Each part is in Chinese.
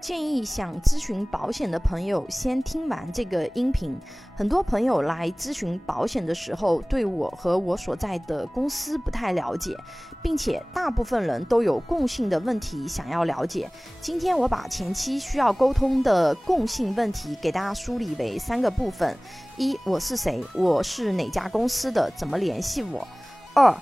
建议想咨询保险的朋友先听完这个音频。很多朋友来咨询保险的时候，对我和我所在的公司不太了解，并且大部分人都有共性的问题想要了解。今天我把前期需要沟通的共性问题给大家梳理为三个部分：一，我是谁？我是哪家公司的？怎么联系我？二，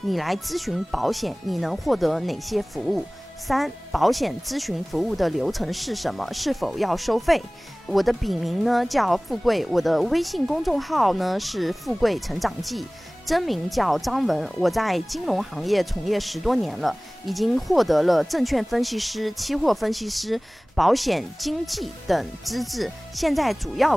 你来咨询保险，你能获得哪些服务？三、保险咨询服务的流程是什么？是否要收费？我的笔名呢叫富贵，我的微信公众号呢是富贵成长记，真名叫张文。我在金融行业从业十多年了，已经获得了证券分析师、期货分析师、保险经纪等资质，现在主要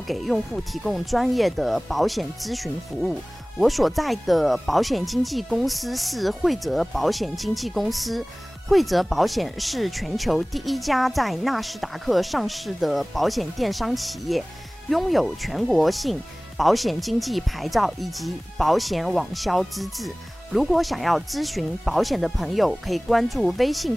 给用户提供专业的保险咨询服务。我所在的保险经纪公司是惠泽保险经纪公司。惠泽保险是全球第一家在纳斯达克上市的保险电商企业，拥有全国性保险经纪牌照以及保险网销资质。如果想要咨询保险的朋友，可以关注微信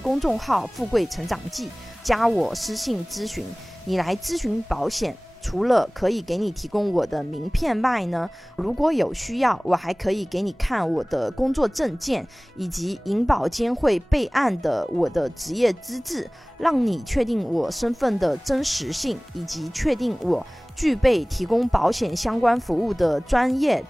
公众号“富贵成长记”，加我私信咨询。你来咨询保险。除了可以给你提供我的名片外呢，如果有需要，我还可以给你看我的工作证件以及银保监会备案的我的职业资质，让你确定我身份的真实性，以及确定我具备提供保险相关服务的专业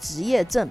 职业证。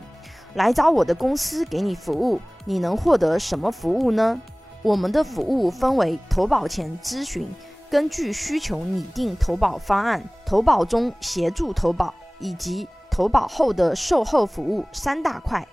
来找我的公司给你服务，你能获得什么服务呢？我们的服务分为投保前咨询。根据需求拟定投保方案，投保中协助投保以及投保后的售后服务三大块。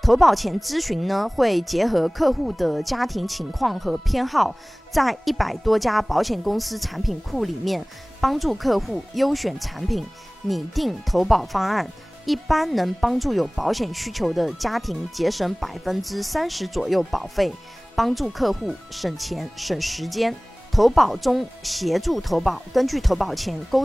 投保前咨询呢，会结合客户的家庭情况和偏好，在一百多家保险公司产品库里面，帮助客户优选产品，拟定投保方案，一般能帮助有保险需求的家庭节省百分之三十左右保费，帮助客户省钱省时间。投保中协助投保，根据投保前沟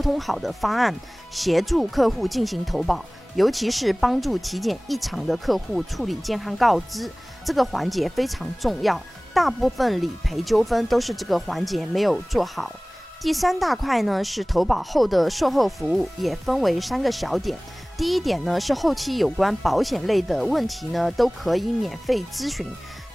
通好的方案，协助客户进行投保，尤其是帮助体检异常的客户处理健康告知，这个环节非常重要。大部分理赔纠纷都是这个环节没有做好。第三大块呢是投保后的售后服务，也分为三个小点。第一点呢是后期有关保险类的问题呢都可以免费咨询。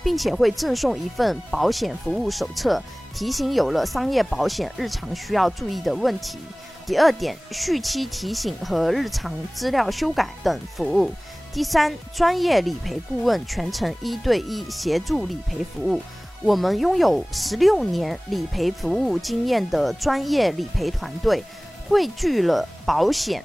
并且会赠送一份保险服务手册，提醒有了商业保险日常需要注意的问题。第二点，续期提醒和日常资料修改等服务。第三，专业理赔顾问全程一对一协助理赔服务。我们拥有十六年理赔服务经验的专业理赔团队，汇聚了保险、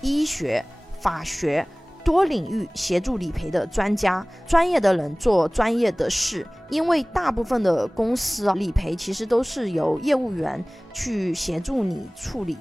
医学、法学。多领域协助理赔的专家，专业的人做专业的事。因为大部分的公司啊，理赔其实都是由业务员去协助你处理，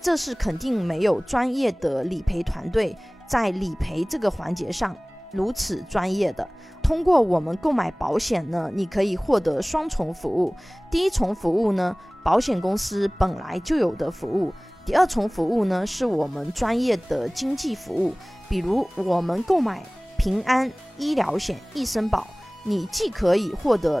这是肯定没有专业的理赔团队在理赔这个环节上如此专业的。通过我们购买保险呢，你可以获得双重服务。第一重服务呢，保险公司本来就有的服务；第二重服务呢，是我们专业的经济服务。比如我们购买平安医疗险、一生保，你既可以获得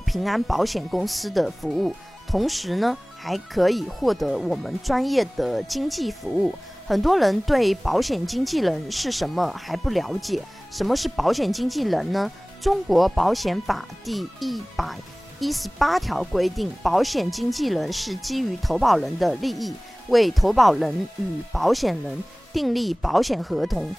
平安保险公司的服务，同时呢还可以获得我们专业的经济服务。很多人对保险经纪人是什么还不了解，什么是保险经纪人呢？中国保险法第一百一十八条规定，保险经纪人是基于投保人的利益，为投保人与保险人订立保险合同。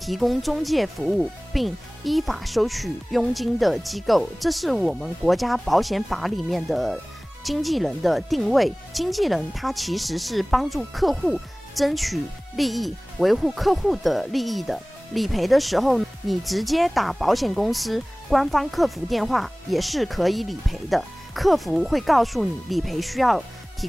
提供中介服务并依法收取佣金的机构，这是我们国家保险法里面的经纪人的定位。经纪人他其实是帮助客户争取利益、维护客户的利益的。理赔的时候，你直接打保险公司官方客服电话也是可以理赔的。客服会告诉你理赔需要提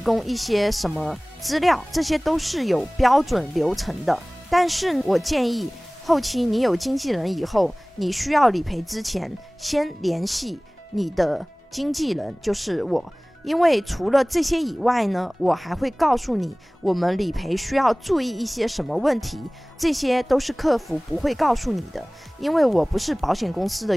供一些什么资料，这些都是有标准流程的。但是我建议。后期你有经纪人以后，你需要理赔之前，先联系你的经纪人，就是我。因为除了这些以外呢，我还会告诉你我们理赔需要注意一些什么问题，这些都是客服不会告诉你的。因为我不是保险公司的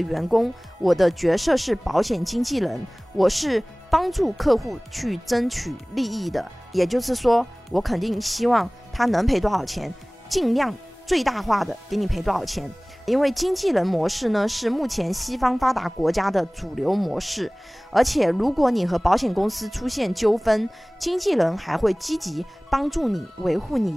员工，我的角色是保险经纪人，我是帮助客户去争取利益的。也就是说，我肯定希望他能赔多少钱，尽量最大化的给你赔多少钱。因为经纪人模式呢是目前西方发达国家的主流模式，而且如果你和保险公司出现纠纷，经纪人还会积极帮助你维护你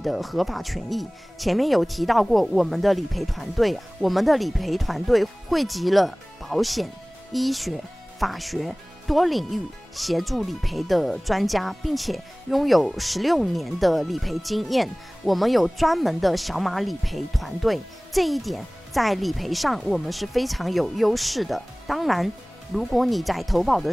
的合法权益。前面有提到过我们的理赔团队，我们的理赔团队汇集了保险、医学、法学。多领域协助理赔的专家，并且拥有十六年的理赔经验。我们有专门的小马理赔团队，这一点在理赔上我们是非常有优势的。当然，如果你在投保的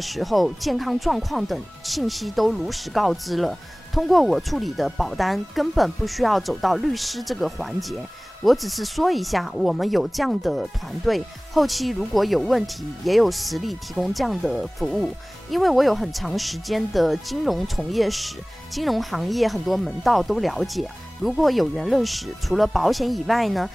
时候健康状况等信息都如实告知了，通过我处理的保单根本不需要走到律师这个环节。我只是说一下，我们有这样的团队，后期如果有问题，也有实力提供这样的服务。因为我有很长时间的金融从业史，金融行业很多门道都了解。如果有缘认识，除了保险以外呢，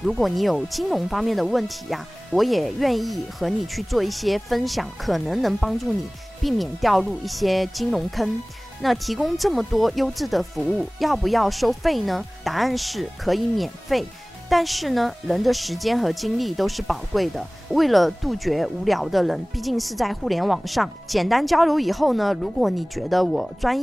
如果你有金融方面的问题呀，我也愿意和你去做一些分享，可能能帮助你避免掉入一些金融坑。那提供这么多优质的服务，要不要收费呢？答案是可以免费。但是呢，人的时间和精力都是宝贵的。为了杜绝无聊的人，毕竟是在互联网上简单交流以后呢，如果你觉得我专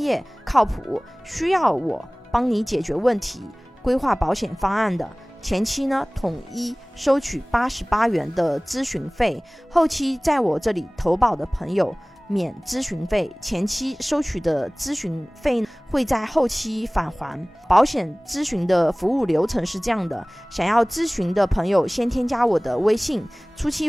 业靠谱，需要我帮你解决问题、规划保险方案的，前期呢统一收取八十八元的咨询费，后期在我这里投保的朋友。免咨询费，前期收取的咨询费会在后期返还。保险咨询的服务流程是这样的：想要咨询的朋友，先添加我的微信，初期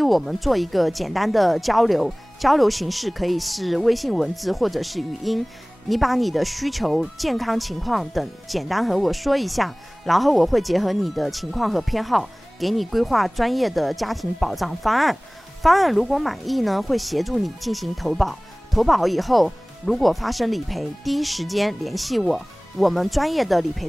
我们做一个简单的交流，交流形式可以是微信文字或者是语音。你把你的需求、健康情况等简单和我说一下，然后我会结合你的情况和偏好，给你规划专业的家庭保障方案。方案如果满意呢，会协助你进行投保。投保以后，如果发生理赔，第一时间联系我，我们专业的理赔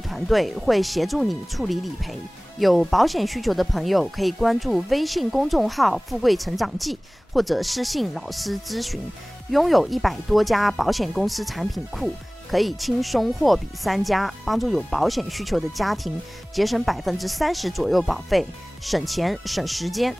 团队会协助你处理理赔。有保险需求的朋友可以关注微信公众号“富贵成长记”或者私信老师咨询。拥有一百多家保险公司产品库，可以轻松货比三家，帮助有保险需求的家庭节省百分之三十左右保费，省钱省时间。